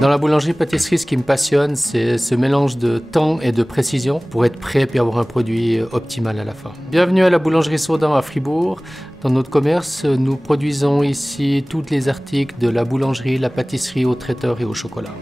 Dans la boulangerie-pâtisserie, ce qui me passionne, c'est ce mélange de temps et de précision pour être prêt et avoir un produit optimal à la fin. Bienvenue à la boulangerie Saudan à Fribourg. Dans notre commerce, nous produisons ici tous les articles de la boulangerie, la pâtisserie, au traiteur et au chocolat.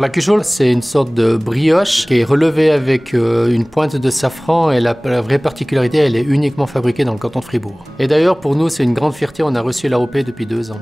La cuchole, c'est une sorte de brioche qui est relevée avec euh, une pointe de safran et la, vraie particularité, elle est uniquement fabriquée dans le canton de Fribourg. Et d'ailleurs, pour nous, c'est une grande fierté, on a reçu l'AOP depuis deux ans.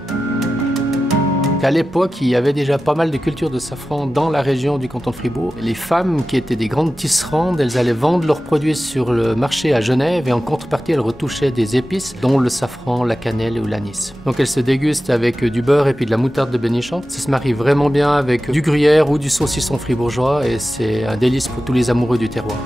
À l'époque, il y avait déjà pas mal de cultures de safran dans la région du canton de Fribourg. Les femmes qui étaient des grandes tisserandes, elles allaient vendre leurs produits sur le marché à Genève et en contrepartie, elles retouchaient des épices, dont le safran, la cannelle ou l'anis. Donc elles se dégustent avec du beurre et puis de la moutarde de Bénichamp. Ça se marie vraiment bien avec du gruyère ou du saucisson fribourgeois et c'est un délice pour tous les amoureux du terroir.